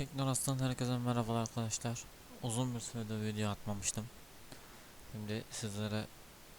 Teknoras'tan herkese merhabalar arkadaşlar. Uzun bir süredir video atmamıştım. Şimdi sizlere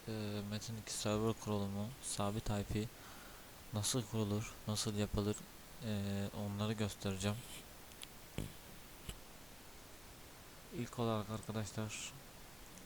e, Metin 2 server kurulumu, sabit IP nasıl kurulur, nasıl yapılır e, onları göstereceğim. İlk olarak arkadaşlar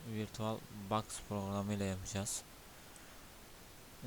Virtual Box programı ile yapacağız.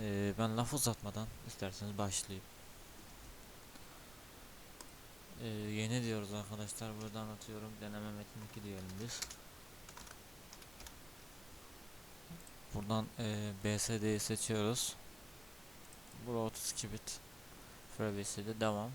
E, ben laf uzatmadan isterseniz başlayayım. Ee, yeni diyoruz arkadaşlar. Burada anlatıyorum. Deneme metin 2 diyelim biz. Buradan e, BSD'yi seçiyoruz. Bura 32 bit FreeBSD devam.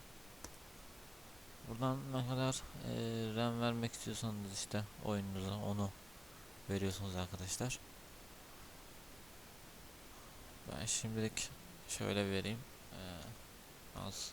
Buradan ne kadar e, RAM vermek istiyorsanız işte oyununuza onu veriyorsunuz arkadaşlar. Ben şimdilik şöyle vereyim. Ee, az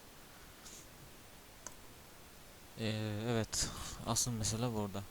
ee, evet asıl mesele burada.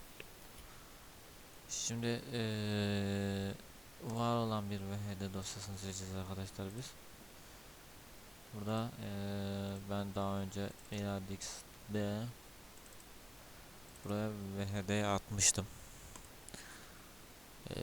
Şimdi ee, var olan bir VHD dosyasını seçeceğiz arkadaşlar biz. Burada ee, ben daha önce ARDX'de buraya VHD'ye atmıştım. Ee,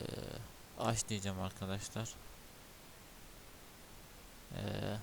aç diyeceğim arkadaşlar. Ee,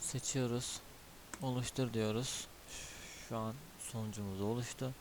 seçiyoruz oluştur diyoruz. Şu an sonucumuz oluştu.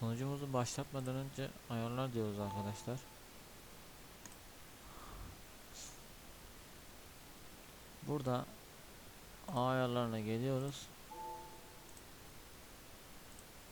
Sonucumuzu başlatmadan önce ayarlar diyoruz arkadaşlar. Burada A ayarlarına geliyoruz.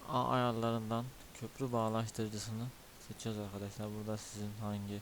A ayarlarından köprü bağlaştırıcısını seçiyoruz arkadaşlar. Burada sizin hangi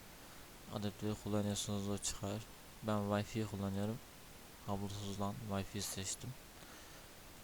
adaptörü kullanıyorsunuz o çıkar. Ben Wi-Fi kullanıyorum. Kablosuz Wi-Fi seçtim.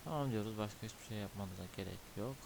Tamam diyoruz. Başka hiçbir şey yapmanıza gerek yok.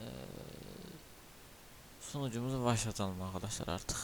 Ee, sunucumuzu başlatalım arkadaşlar artık.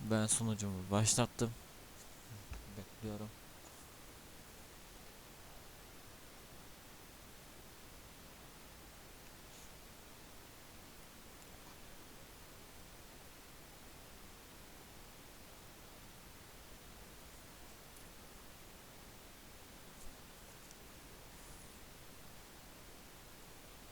Ben sunucumu başlattım. Bekliyorum.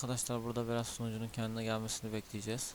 Arkadaşlar burada biraz sunucunun kendine gelmesini bekleyeceğiz.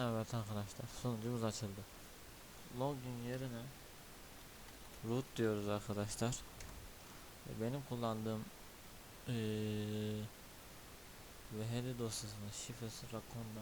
Evet arkadaşlar sunucumuz açıldı. Login yerine root diyoruz arkadaşlar. E, Benim kullandığım eee VHD dosyasının şifresi Raconda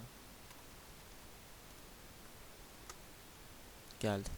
geldi.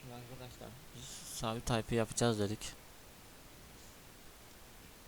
Şimdi arkadaşlar biz sabit IP yapacağız dedik.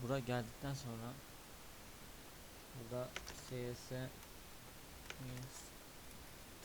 Buraya geldikten sonra burada CS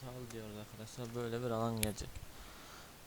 install diyoruz arkadaşlar. Böyle bir alan gelecek.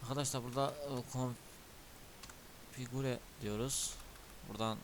Arkadaşlar burada e, configure diyoruz. Buradan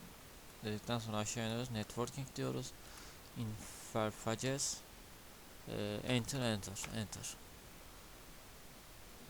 dedikten sonra aşağı iniyoruz. Networking diyoruz. Interfaces e, enter enter enter.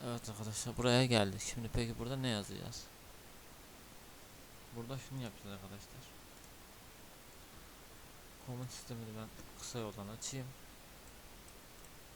Evet arkadaşlar buraya geldik. Şimdi peki burada ne yazacağız? Burada şunu yapacağız arkadaşlar. Command sistemini ben kısa yoldan açayım.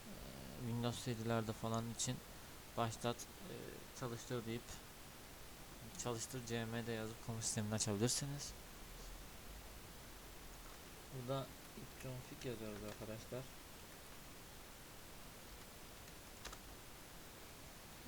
Ee, Windows 7'lerde falan için başlat e, çalıştır deyip çalıştır cm'de yazıp command sistemini açabilirsiniz. Burada config yazıyoruz arkadaşlar.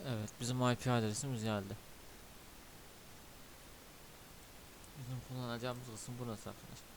Evet bizim IP adresimiz geldi. Bizim kullanacağımız kısım burası arkadaşlar.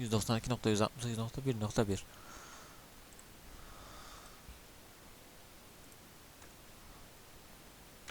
192.168.1.1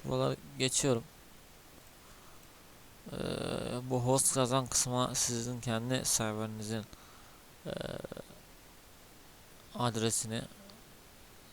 Buraları geçiyorum. Ee, bu host yazan kısma sizin kendi serverinizin ee, adresini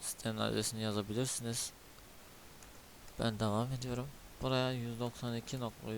sitenin adresini yazabilirsiniz. Ben devam ediyorum. Buraya 192 nokta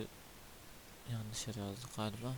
yanlış yere yazdık galiba.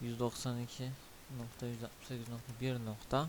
Yüz doksan iki nokta yüz altmış sekiz nokta bir nokta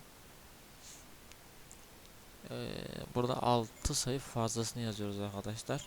Ee, burada 6 sayı fazlasını yazıyoruz arkadaşlar.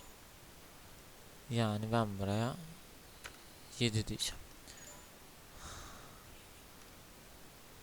Yani ben buraya 7 diyeceğim.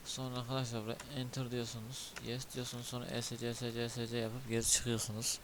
Sonra arkadaşlar buraya enter diyorsunuz. Yes diyorsunuz sonra ESC ESC ESC yapıp geri çıkıyorsunuz.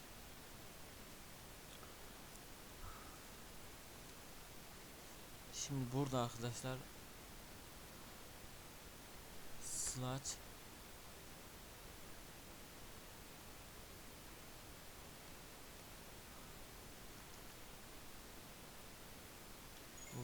Şimdi burada arkadaşlar slash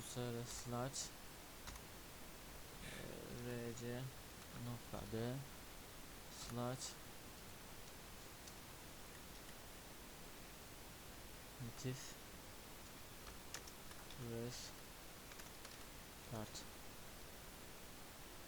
uluslararası slash eee, rc nokta d. Slash motif. Res. Start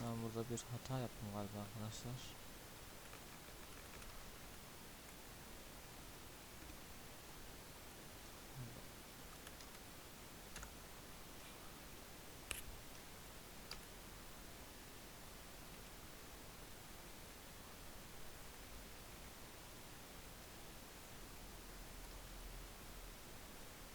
ben burada bir hata yaptım galiba arkadaşlar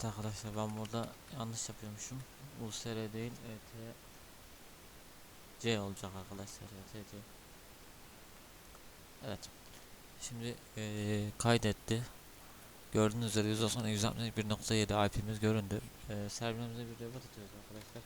Evet arkadaşlar ben burada yanlış yapıyormuşum. USR değil ET C olacak arkadaşlar ETC. Evet. Şimdi eee, kaydetti. Gördüğünüz üzere 190 161.7 IP'miz göründü. Eee serverimize bir robot atıyoruz arkadaşlar.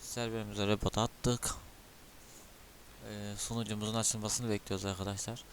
Serverimize robot attık. Eee sunucumuzun açılmasını bekliyoruz arkadaşlar.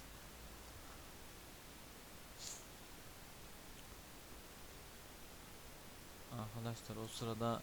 Arkadaşlar o sırada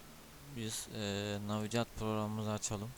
biz eee Navigat programımızı açalım.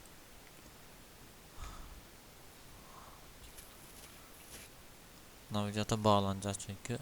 Navigat'a bağlanacağız çünkü.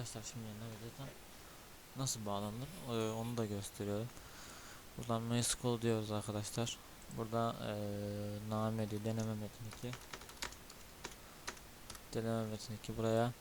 Arkadaşlar şimdi Navigat'a nasıl bağlanır Ee, onu da gösteriyorum. Buradan MySQL diyoruz arkadaşlar. Burada eee nameli deneme metin 2 deneme metin 2 buraya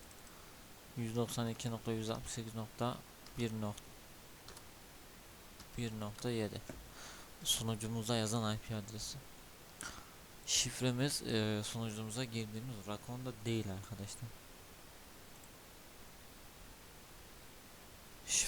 192.168.1.1.7 sunucumuza yazan IP adresi. Şifremiz eee sunucumuza girdiğimiz rakonda değil arkadaşlar.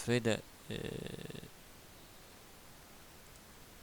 Şifreyi de eee,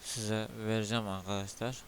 size vereceğim arkadaşlar.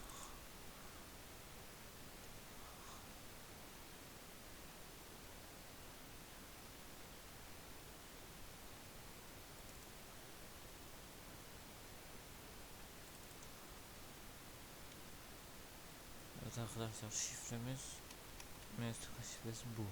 Arkadaşlar şifremiz MSK şifresi bu.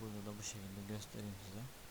Burada da bu şekilde göstereyim size.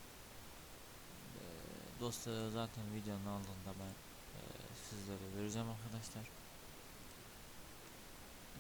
Eee, dosyaları zaten videonun altında ben eee, sizlere vereceğim arkadaşlar.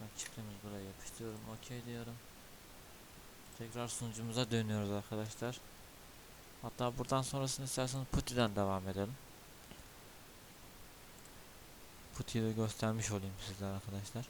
Ben şifremiz buraya yapıştırıyorum. OK diyorum. Tekrar sunucumuza dönüyoruz arkadaşlar. Hatta buradan sonrasını isterseniz PuTTY'den devam edelim. PuTTY'yi de göstermiş olayım sizlere arkadaşlar.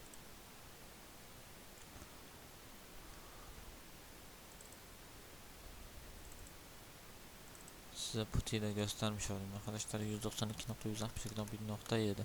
Size PuTTY'yi de göstermiş olayım arkadaşlar. 192.168.1.7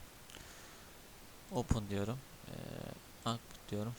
Open diyorum. Ee, output diyorum.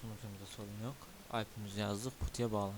Sunucumuzda sorun yok. IP'mizi yazdık. Putiye bağlan.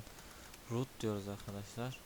Root diyoruz arkadaşlar.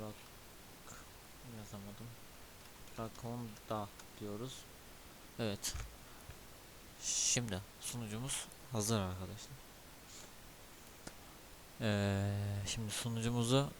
Rock yazamadım. Raconda diyoruz. Evet. Şimdi sunucumuz hazır arkadaşlar. Ee, şimdi sunucumuzu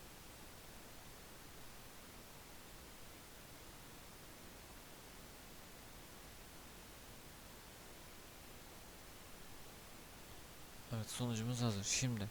Evet sonucumuz hazır. Şimdi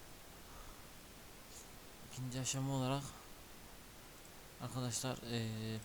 ikinci aşama olarak arkadaşlar eee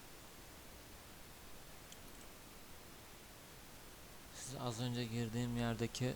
size az önce girdiğim yerdeki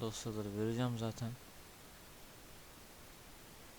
dosyaları vereceğim zaten.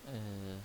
Eee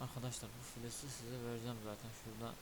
Arkadaşlar bu filesi size vereceğim zaten şurada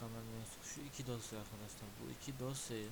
kamera mensubu şu iki dosya arkadaşlar. Bu iki dosyayı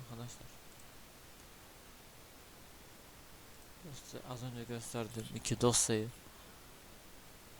arkadaşlar. Dosya az önce gösterdiğim iki dosyayı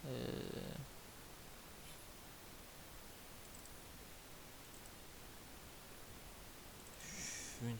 eee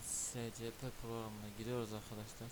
WinSCP programına giriyoruz arkadaşlar.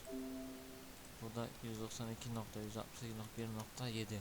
Burada 192.168.1.7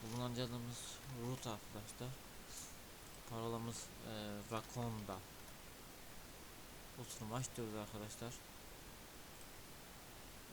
Kullanıcılığımız root arkadaşlar. Parolamız e, Raconda. Oturum aç diyoruz arkadaşlar.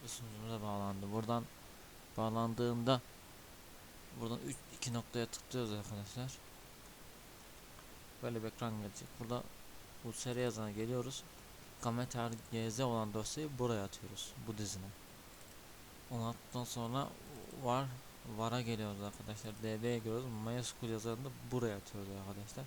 Sunucumuza bağlandı. Buradan bağlandığında buradan 3 2 noktaya tıklıyoruz arkadaşlar. Böyle bir ekran gelecek. Burada seri yazana geliyoruz. Gameter GZ olan dosyayı buraya atıyoruz. Bu dizine. Onu attıktan sonra var var'a geliyoruz arkadaşlar. DB'ye giriyoruz. MySQL yazarını da buraya atıyoruz arkadaşlar.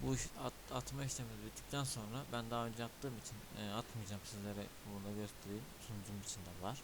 Bu iş, at, atma işlemimiz bittikten sonra ben daha önce attığım için e, atmayacağım sizlere bunu göstereyim. Sunucum içinde var.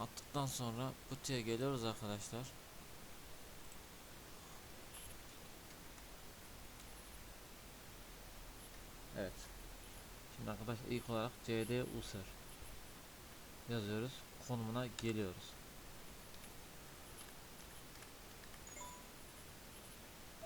Attıktan sonra kutuya geliyoruz arkadaşlar. Evet. Şimdi arkadaşlar ilk olarak cd user yazıyoruz. Konumuna geliyoruz.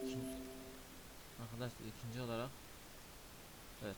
İkinci, arkadaşlar ikinci olarak evet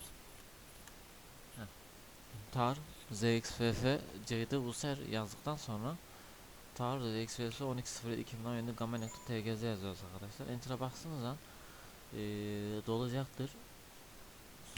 tar zxff cd user yazdıktan sonra tar zxff 12.07.2017 gamma.tgz yazıyoruz arkadaşlar. Enter'a baktığınızda ee, dolacaktır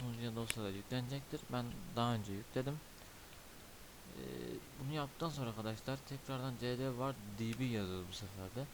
sunucuya dosyalar yüklenecektir. Ben daha önce yükledim. Ee, bunu yaptıktan sonra arkadaşlar tekrardan cd var db yazıyoruz bu seferde.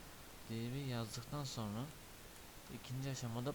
db yazdıktan sonra ikinci aşamada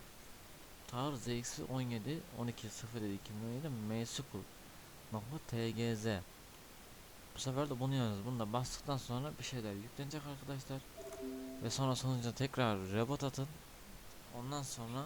tar zx 17 12 07 2017 msql nokta tgz bu sefer de bunu yazıyoruz. Bunu da bastıktan sonra bir şeyler yüklenecek arkadaşlar. Ve sonra sonucuda tekrar reboot atın. Ondan sonra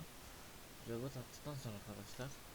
reboot attıktan sonra arkadaşlar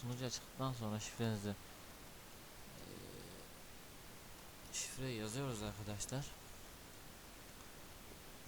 sunucuya çıktıktan sonra şifrenizi şifreyi yazıyoruz arkadaşlar.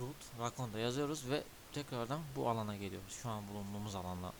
Root Racon'da yazıyoruz ve tekrardan bu alana geliyoruz. Şu an bulunduğumuz alana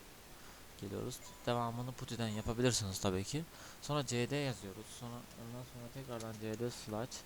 geliyoruz. Devamını putiden yapabilirsiniz tabii ki. Sonra cd yazıyoruz. Sonra ondan sonra tekrardan cd slash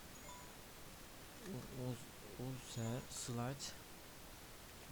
user slash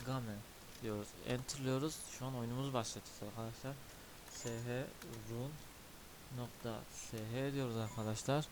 game diyoruz. Enter'lıyoruz. Şu an oyunumuz başlatacağız arkadaşlar sh run nokta sh diyoruz arkadaşlar.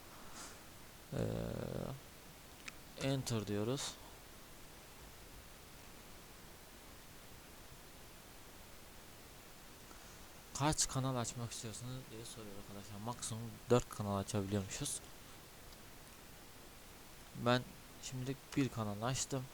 Ee, enter diyoruz. Kaç kanal açmak istiyorsunuz diye soruyor arkadaşlar. Maksimum 4 kanal açabiliyormuşuz. Ben şimdilik bir kanal açtım.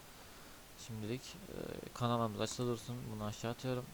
Şimdilik e, kanalımız açılı dursun. Bunu aşağı atıyorum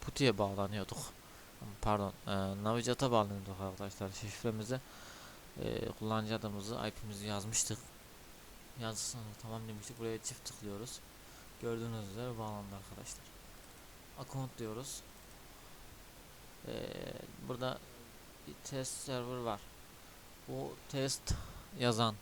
Puti'ye bağlanıyorduk. Pardon, e, Navigata bağlanıyorduk arkadaşlar şifremizi. E, kullanıcı adımızı, IP'mizi yazmıştık. Yazısını tamam demiştik. Buraya çift tıklıyoruz. Gördüğünüz üzere bağlandı arkadaşlar. Account diyoruz. E, burada bir test server var. Bu test yazan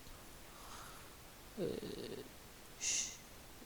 ş-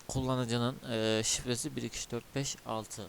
kullanıcının eee, şifresi 1 2 3 4 5 6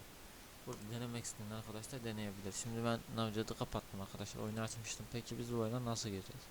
Burada denemek isteyen arkadaşlar deneyebilir. Şimdi ben Navcat'ı kapattım arkadaşlar. Oyunu açmıştım. Peki biz bu oyuna nasıl gireceğiz?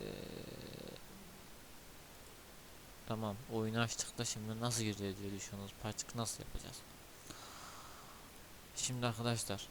Eee, tamam. Oyunu açtık da şimdi nasıl gireceğiz diye düşünüyoruz. Parçık nasıl yapacağız? Şimdi arkadaşlar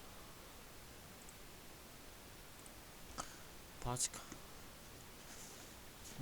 Parçık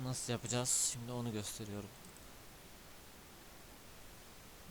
nasıl yapacağız? Şimdi onu gösteriyorum.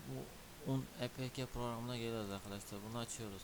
Bu un EPK programına geliyoruz arkadaşlar. Bunu açıyoruz.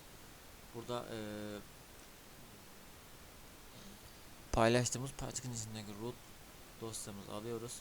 Burada eee paylaştığımız parçanın içindeki root dosyamızı alıyoruz.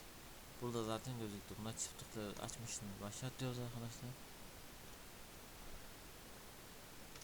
Burada zaten gözüktü. Buna çift tıkla açmıştım. Başlat diyoruz arkadaşlar.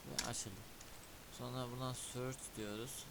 Ve açıldı. Sonra buradan search diyoruz.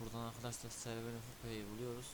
Buradan arkadaşlar serverin FP'yi buluyoruz.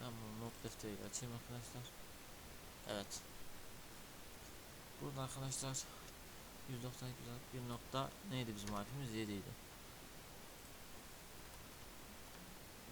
Ee, defteriyle açayım arkadaşlar. Evet. Burada arkadaşlar 192.1 nokta neydi bizim harfimiz 7 idi.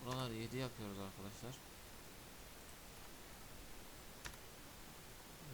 Buraları 7 yapıyoruz arkadaşlar.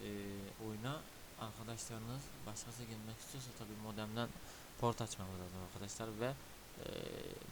Ee, oyuna arkadaşlarınız başkası girmek istiyorsa tabi modemden port açmamız lazım arkadaşlar ve e,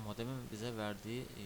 modemin bize verdiği e,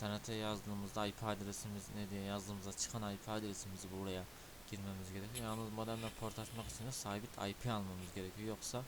internete yazdığımızda IP adresimiz ne diye yazdığımızda çıkan IP adresimizi buraya girmemiz gerekiyor. Yalnız modemden port açmak için de sabit IP almamız gerekiyor. Yoksa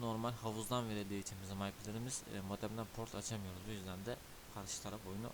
normal havuzdan verildiği için bizim IP'lerimiz e, modemden port açamıyoruz. Bu yüzden de karşı taraf oyunu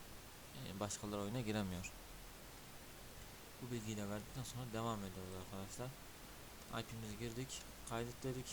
e, başkaları oyuna giremiyor. Bu bilgiyi de verdikten sonra devam ediyoruz arkadaşlar. IP'mizi girdik, kaydet dedik.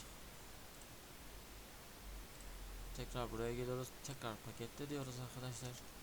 Tekrar buraya geliyoruz. Tekrar paketle diyoruz arkadaşlar.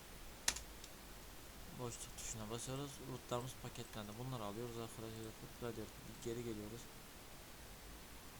Boşluk tuşuna basıyoruz. Rootlarımız paketlendi. Bunları alıyoruz arkadaşlar. Diyor. Geri geliyoruz.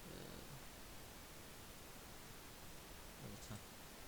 Ee, evet.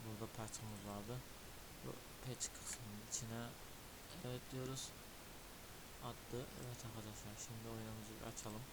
Burada parçamız vardı. Bu patch kısmının içine evet diyoruz. Attı. Evet arkadaşlar şimdi oyunumuzu açalım.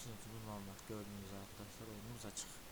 Sınıfımız normal. Gördüğünüz arkadaşlar oyunumuz açık.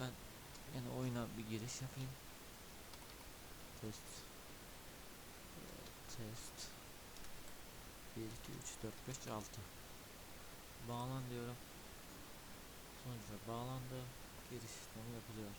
Ben yine oyuna bir giriş yapayım. Test. Test. 1, 2, 3, 4, 5, 6. Bağlan diyorum. Sonuçta bağlandı. Giriş işlemi yapılıyor.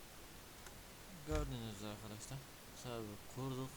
Gördüğünüz arkadaşlar. Server kurduk.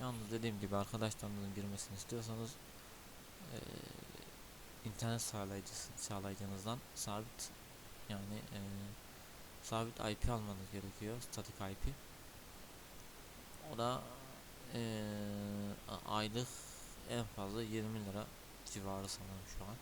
Yalnız dediğim gibi arkadaşlarınızın girmesini istiyorsanız eee internet sağlayıcısı sağlayıcınızdan sabit yani eee sabit IP almanız gerekiyor. Statik IP. O da a- aylık en fazla 20 lira civarı sanırım şu an.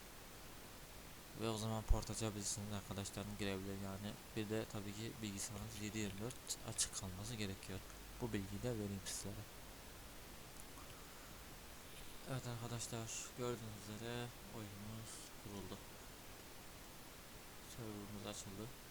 Ve o zaman port açabilirsiniz arkadaşların girebilir yani. Bir de tabii ki bilgisayarınız 7/24 açık kalması gerekiyor. Bu bilgiyi de vereyim sizlere. Evet arkadaşlar gördüğünüz üzere oyunumuz kuruldu. Serverımız açıldı.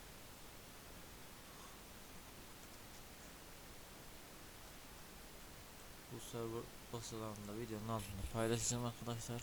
Bu server basılarında videonun altında paylaşacağım arkadaşlar.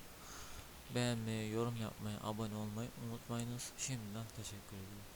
Beğenmeyi, yorum yapmayı, abone olmayı unutmayınız. Şimdiden teşekkür ediyorum.